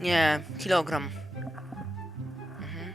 Nie, kilogram. Mhm.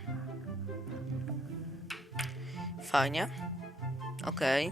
Fajnie. Okej.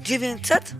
Dziewięćset?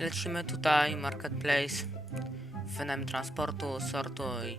Lecimy tutaj, marketplace, wynajem transportu, sortuj.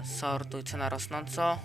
Yy, sortuj cena rosnąco.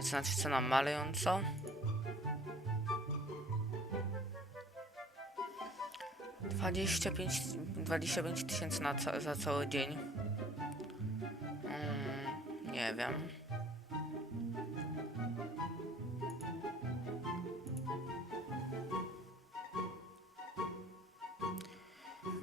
Znaczy cena malejąco. Dwadzieścia pięć, dwadzieścia tysięcy na za cały dzień. Mm, nie wiem.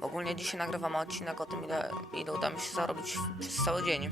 Ogólnie dzisiaj nagrywam odcinek o tym, ile, ile uda mi się zarobić przez cały dzień.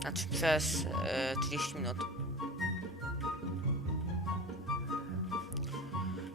Znaczy przez e, 30 minut.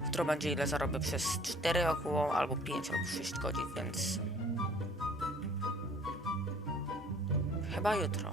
Jutro będzie ile zarobię przez 4 około, albo 5 albo 6 godzin, więc... Chyba jutro.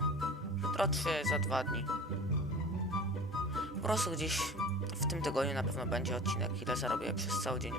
Jutro czy za dwa dni. Po prostu gdzieś w tym tygodniu na pewno będzie odcinek, ile zarobię przez cały dzień.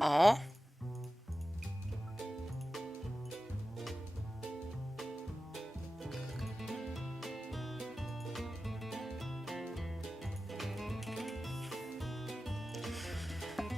O!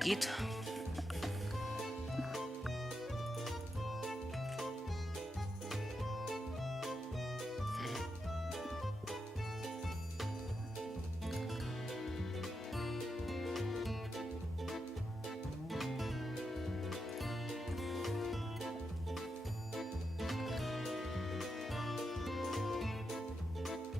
Git.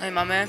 No i mamy.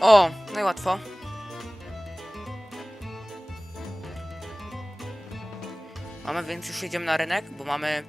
O, no łatwo. Mamy, więc już jedziemy na rynek, bo mamy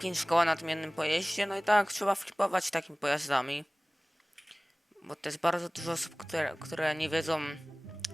5 koła na tym jednym pojeździe, no i tak, trzeba flipować takimi pojazdami. Bo to jest bardzo dużo osób, które, które nie wiedzą,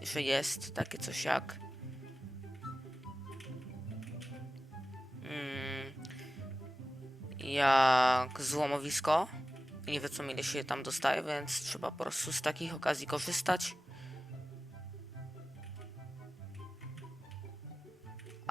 że jest takie coś jak... Mm, jak złomowisko. Nie wiedzą ile się tam dostaje, więc trzeba po prostu z takich okazji korzystać.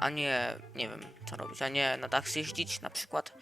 A nie, nie wiem co robić, a nie na taksy jeździć na przykład.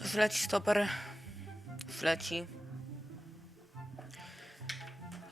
Już leci stoper, leci.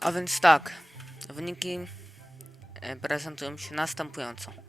A więc tak, wyniki e, prezentują się następująco.